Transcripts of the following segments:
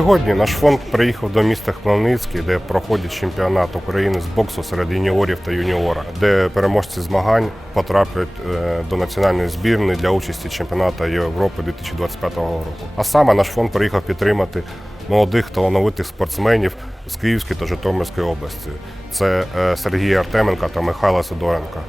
Сьогодні наш фонд приїхав до міста Хмельницький, де проходить чемпіонат України з боксу серед юніорів та юніора, де переможці змагань потраплять е, до національної збірної для участі чемпіонату Європи 2025 року. А саме наш фонд приїхав підтримати молодих талановитих спортсменів з Київської та Житомирської області. Це е, Сергій Артеменко та Михайло Сидоренко.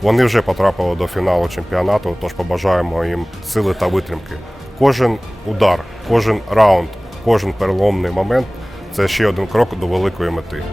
Вони вже потрапили до фіналу чемпіонату, тож побажаємо їм сили та витримки. Кожен удар, кожен раунд, кожен переломний момент це ще один крок до великої мети.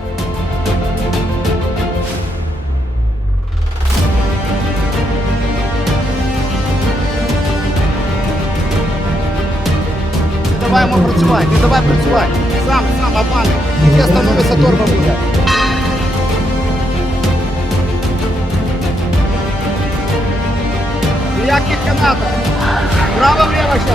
Давай йому працювати, давай працювати. Сам, сам, обмануй. Тільки становиться торба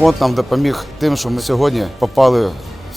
Фонд нам допоміг тим, що ми сьогодні попали в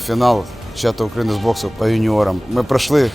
фінал чату України з боксу по юніорам. Ми пройшли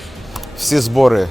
всі збори,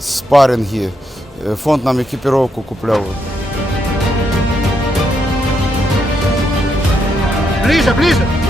спаринги. Е, Фонд нам екіпіровку купляв. Ближе, ближе.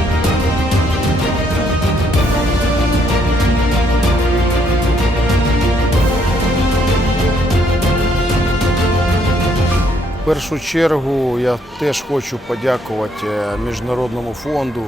Першу чергу я теж хочу подякувати е, Міжнародному фонду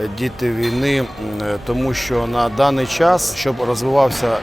е, Діти війни, е, тому що на даний час, щоб розвивався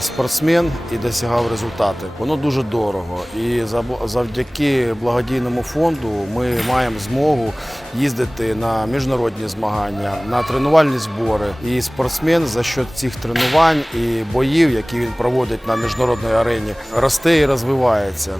спортсмен і досягав результати, воно дуже дорого. І завдяки благодійному фонду ми маємо змогу їздити на міжнародні змагання, на тренувальні збори. І спортсмен за счет цих тренувань і боїв, які він проводить на міжнародній арені, росте і розвивається.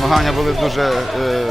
Змагання були дуже е,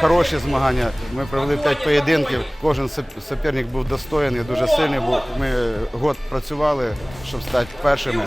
хороші змагання. Ми провели п'ять поєдинків. Кожен суперник був достойний, дуже сильний був. Ми год працювали, щоб стати першими.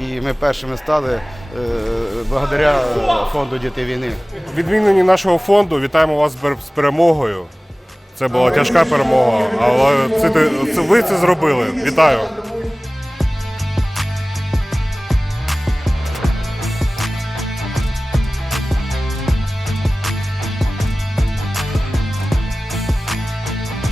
І ми першими стали е, благодаря фонду Діти війни. Від імені нашого фонду вітаємо вас з перемогою. Це була тяжка перемога, але це, це ви це зробили. Вітаю!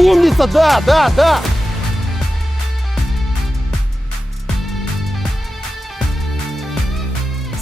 Умница, да, да, да.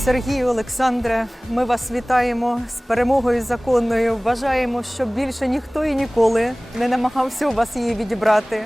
Сергію Олександре, ми вас вітаємо з перемогою законною. Бажаємо, щоб більше ніхто і ніколи не намагався у вас її відібрати.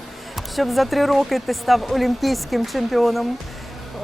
Щоб за три роки ти став олімпійським чемпіоном.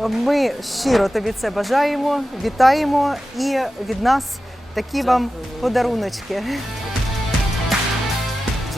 Ми щиро тобі це бажаємо, вітаємо і від нас такі вам подаруночки.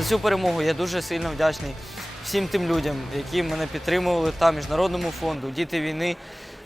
За цю перемогу я дуже сильно вдячний всім тим людям, які мене підтримували та Міжнародному фонду, діти війни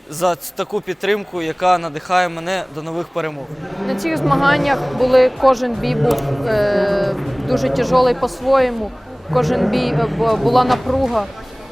за таку підтримку, яка надихає мене до нових перемог. На цих змаганнях були кожен бій був е, дуже тяжелий по-своєму. Кожен бій е, була напруга,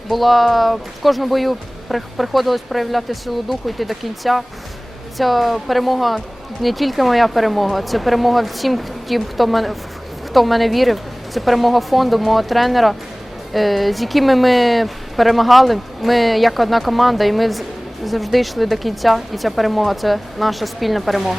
була в кожному бою приходилось проявляти силу духу, йти до кінця. Ця перемога не тільки моя перемога, це перемога всім тим, хто мене хто в мене вірив. Це перемога фонду, мого тренера, е, з якими ми перемагали. Ми як одна команда, і ми завжди йшли до кінця. І ця перемога це наша спільна перемога.